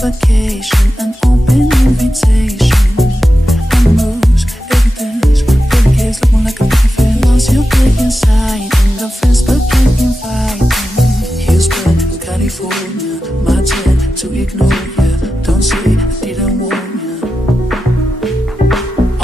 vacation, an open invitation. On the moves, evidence, baby kids look more like a big fan. Once you get inside, and the friends begin inviting. Houston, California, my turn to ignore ya. Don't say I didn't warn ya.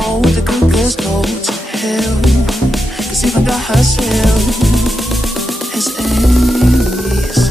All the good girls go to hell, cause even herself is enemies.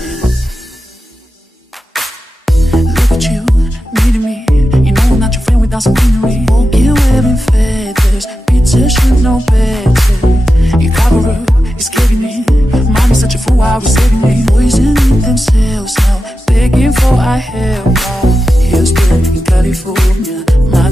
My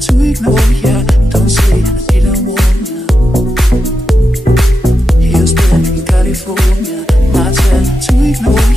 to ya. Don't say I didn't warn ya. My to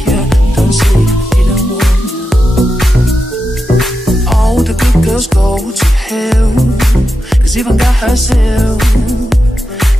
ya. Don't say I didn't warn ya. All the good girls go to hell. Cause even God herself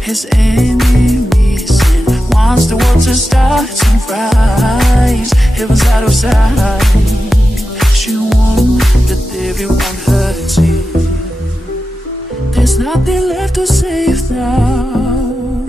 his enemies. And once the water starts to rise, heaven's out of sight. Everyone hurts it. There's nothing left to save now.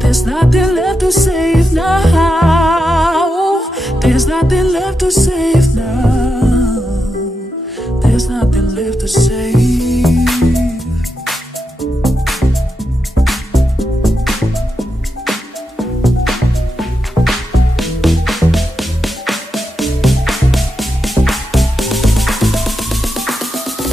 There's nothing left to save now. There's nothing left to save now. There's nothing left to save.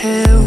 Hell.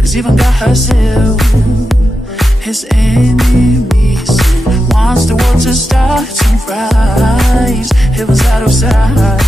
Cause even God herself, his enemies. Wants the water start to rise, It was out of sight.